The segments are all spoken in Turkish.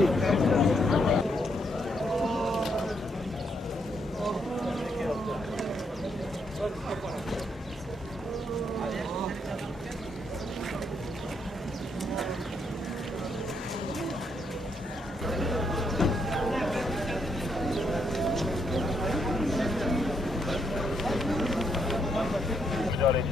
Ticaret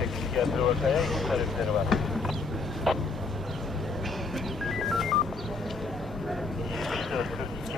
teknik yatırı ortaya, tarifleri var.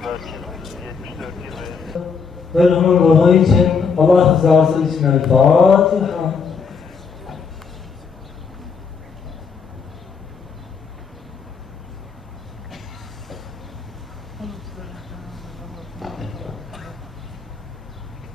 42 merkez, 74, 20. ve onun ruhu için Allah rızası için El Fatiha.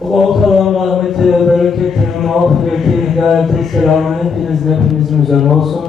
Allah-u Teala'nın rahmeti, bereketi, mağfireti, hidayeti, selamı hepinizin hepimizin üzerine olsun.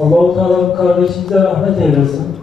Allah-u Teala kardeşimize rahmet eylesin.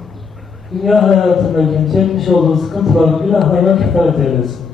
Dünya hayatındaki çekmiş olduğu sıkıntıların günahlarına kefaret eylesin.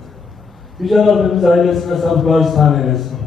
Yüce Rabbimiz ailesine sabırlar ihsan eylesin.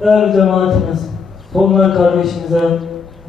Değerli cemaatimiz, Tonlar kardeşimize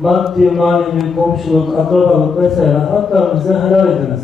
maddi, manevi, komşuluk, akrabalık vesaire haklarınızı helal ediniz.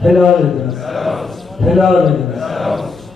Helal ediniz. Helal ediniz.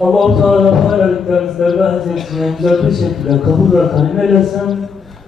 Allah-u Teala bu helalliklerinizle ve hazinesine güzel bir şekilde kabul ve kabul eylesin.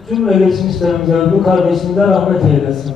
Cümle geçmişlerimize bu kardeşimize rahmet eylesin.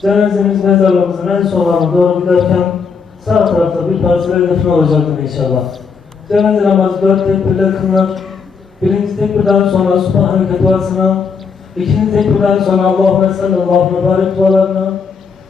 Cenazemiz mezarlığımızın en sonlarına doğru giderken sağ tarafta bir parsel defne olacaktır inşallah. Cenaze namazı dört tekbirle kılınır. Birinci tekbirden sonra Subhaneke duasını, ikinci tekbirden sonra Allahümme sallallahu mübarek dualarını,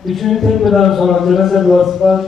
üçüncü tekbirden sonra cenaze duası var.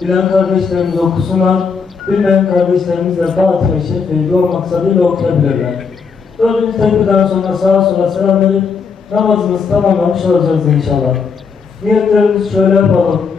Bilen kardeşlerimiz okusunlar. Bilmeyen kardeşlerimiz de Fatiha-i Şerife'yi dua maksadıyla okuyabilirler. Dördüncü tekbirden sonra sağa sola selam verip namazımızı tamamlamış olacağız inşallah. Niyetlerimizi şöyle yapalım.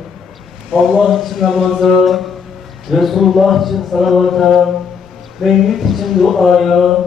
Allah için namaza, Resulullah için salavata, Meyyit için duaya,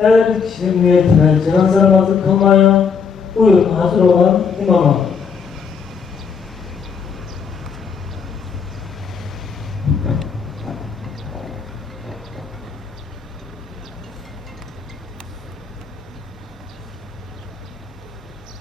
her kişinin niyetine cenaze namazı kılmaya, buyurun hazır olan imama.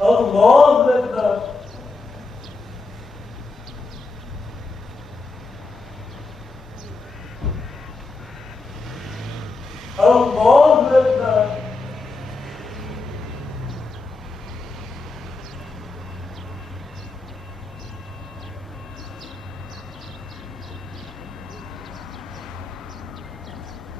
Allahu Ekber. Allahu Ekber.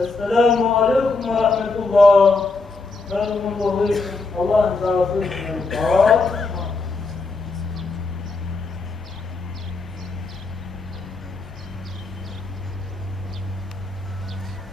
Esselamu Aleyküm ve Rahmetullah. Memnun için Allah için. Fatiha.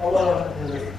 Allah rahmet eylesin.